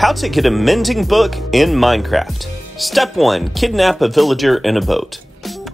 How to get a mending book in Minecraft. Step 1 Kidnap a villager in a boat.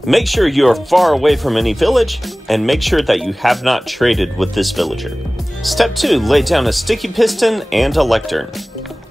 Make sure you are far away from any village and make sure that you have not traded with this villager. Step 2 Lay down a sticky piston and a lectern.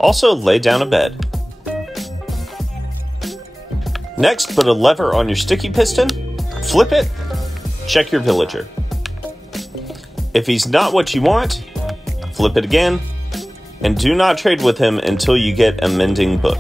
Also, lay down a bed. Next, put a lever on your sticky piston, flip it, check your villager. If he's not what you want, flip it again, and do not trade with him until you get a mending book.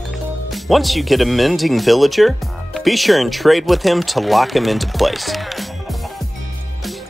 Once you get a mending villager, be sure and trade with him to lock him into place.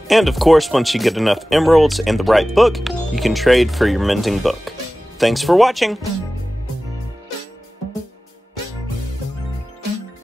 And of course, once you get enough emeralds and the right book, you can trade for your mending book. Thanks for watching!